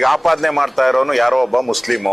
ಈಗ ಆಪಾದನೆ ಮಾಡ್ತಾ ಇರೋನು ಯಾರೋ ಒಬ್ಬ ಮುಸ್ಲಿಮು.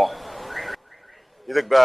ಇದಕ್ಕೆ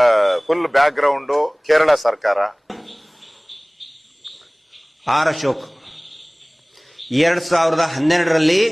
ಫುಲ್ ಬ್ಯಾಕ್ ಗ್ರೌಂಡು ಕೇರಳ ಸರ್ಕಾರ. ಆರ್ ಅಶೋಕ್ ಎರಡ್ ಸಾವಿರದ ಹನ್ನೆರಡರಲ್ಲಿ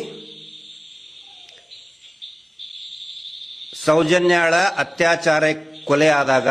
ಸೌಜನ್ಯಾಳ ಅತ್ಯಾಚಾರ ಕೊಲೆ ಆದಾಗ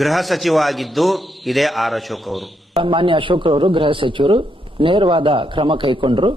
ಗೃಹ ಸಚಿವ ಆಗಿದ್ದು ಇದೇ ಆರ್ ಅಶೋಕ್ ಅವರು. ಮಾನ್ಯ ಅಶೋಕ್ ಅವರು ಗೃಹ ಸಚಿವರು ನೇರವಾದ ಕ್ರಮ ಕೈಗೊಂಡ್ರು.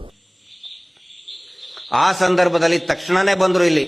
ಆ ಸಂದರ್ಭದಲ್ಲಿ ತಕ್ಷಣನೇ ಬಂದರು ಇಲ್ಲಿ.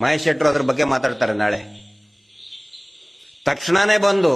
ಮಹೇಶ್ ಶೆಟ್ಟರು ಅದ್ರ ಬಗ್ಗೆ ಮಾತಾಡ್ತಾರೆ ನಾಳೆ. ತಕ್ಷಣನೇ ಬಂದು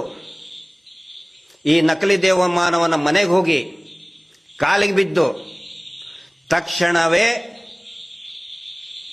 ಈ ನಕಲಿ ದೇವಮಾನವನ ಮನೆಗೆ ಹೋಗಿ ಕಾಲಿಗೆ ಬಿದ್ದು ತಕ್ಷಣವೇ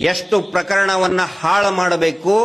ಎಷ್ಟು ಪ್ರಕರಣವನ್ನು ಹಾಳು ಮಾಡಬೇಕು,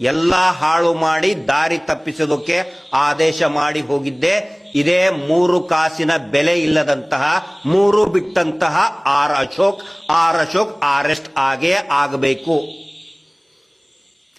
ಎಲ್ಲ ಹಾಳು ಮಾಡಿ ದಾರಿ ತಪ್ಪಿಸೋದಕ್ಕೆ ಆದೇಶ ಮಾಡಿ ಹೋಗಿದ್ದೆ ಇದೇ ಮೂರು ಕಾಸಿನ ಬೆಲೆ ಇಲ್ಲದಂತಹ, ಮೂರು ಬಿಟ್ಟಂತಹ R Ashok R Ashok arrest ಆಗೇ ಆಗಬೇಕು.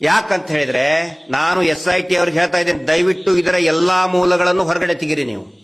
ಯಾಕಂತ ಹೇಳಿದ್ರೆ, ನಾನು ಎಸ್ ಐ ಟಿ ಅವ್ರಿಗೆ ಹೇಳ್ತಾ ಇದ್ದೇನೆ, ದಯವಿಟ್ಟು ಇದರ ಎಲ್ಲಾ ಮೂಲಗಳನ್ನು ಹೊರಗಡೆ ತೆಗಿರಿ ನೀವು.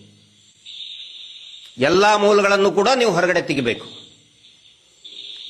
ಎಲ್ಲಾ ಮೂಲಗಳನ್ನು ಕೂಡ ನೀವು ಹೊರಗಡೆ ತೆಗಿಬೇಕು.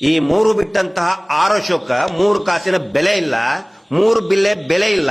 ಈ ಮೂರು ಬಿಟ್ಟಂತಹ ಆರ್ ಅಶೋಕ, ಮೂರು ಕಾಸಿನ ಬೆಲೆ ಇಲ್ಲ, ಮೂರು ಬಿಲ್ಲೆ ಬೆಲೆ ಇಲ್ಲ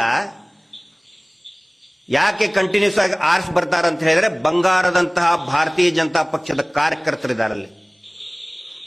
ಯಾಕೆ ಕಂಟಿನ್ಯೂಸ್ ಆಗಿ ಆರ್ಸ್ ಬರ್ತಾರೆ ಅಂತ ಹೇಳಿದ್ರೆ ಬಂಗಾರದಂತಹ ಭಾರತೀಯ ಜನತಾ ಪಕ್ಷದ ಕಾರ್ಯಕರ್ತರಿದ್ದಾರಲ್ಲಿ.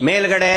ಮೇಲ್ಗಡೆ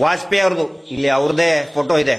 ವಾಜಪೇಯಿ ಅವ್ರದ್ದು, ಇಲ್ಲಿ ಅವ್ರದೇ ಫೋಟೋ ಇದೆ.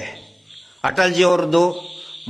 ಅಟಲ್ಜಿ ಅವ್ರದ್ದು,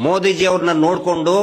ಮೋದಿಜಿ ಅವ್ರನ್ನ ನೋಡಿಕೊಂಡು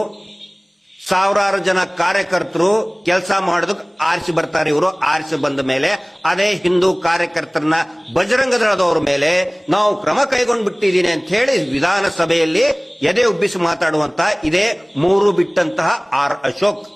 ಸಾವಿರಾರು ಜನ ಕಾರ್ಯಕರ್ತರು ಕೆಲಸ ಮಾಡೋದಕ್ಕೆ ಆರಿಸಿ ಬರ್ತಾರೆ ಇವರು, ಆರಿಸಿ ಬಂದ ಮೇಲೆ ಅದೇ ಹಿಂದೂ ಕಾರ್ಯಕರ್ತರನ್ನ ಬಜರಂಗದಳದವ್ರ ಮೇಲೆ ನಾವು ಕ್ರಮ ಕೈಗೊಂಡು ಬಿಟ್ಟಿದ್ದೀನಿ ಅಂತ ಹೇಳಿ ವಿಧಾನಸಭೆಯಲ್ಲಿ ಎದೆ ಉಬ್ಬಿಸಿ ಮಾತಾಡುವಂತಹ ಇದೇ ಮೂರು ಬಿಟ್ಟಂತಹ ಆರ್ ಅಶೋಕ್.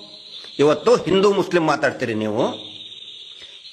ಇವತ್ತು ಹಿಂದೂ ಮುಸ್ಲಿಂ ಮಾತಾಡ್ತೀರಿ ನೀವು.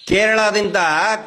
ಕೇರಳದಿಂದ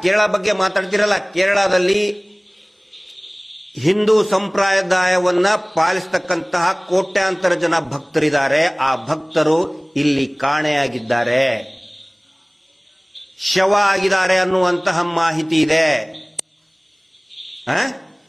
ಕೇರಳ ಬಗ್ಗೆ ಮಾತಾಡ್ತಿರಲ್ಲ, ಕೇರಳದಲ್ಲಿ ಹಿಂದೂ ಸಂಪ್ರದಾಯವನ್ನ ಪಾಲಿಸ್ತಕ್ಕಂತಹ ಕೋಟ್ಯಾಂತರ ಜನ ಭಕ್ತರಿದ್ದಾರೆ. ಆ ಭಕ್ತರು ಇಲ್ಲಿ ಕಾಣೆಯಾಗಿದ್ದಾರೆ ಶವ ಆಗಿದ್ದಾರೆ ಅನ್ನುವಂತಹ ಮಾಹಿತಿ ಇದೆ?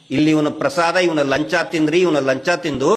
ಇಲ್ಲಿ ಇವನ ಪ್ರಸಾದ ಇವನ ಲಂಚ ತಿಂದ್ರಿ ಇವನ ಲಂಚ ತಿಂದು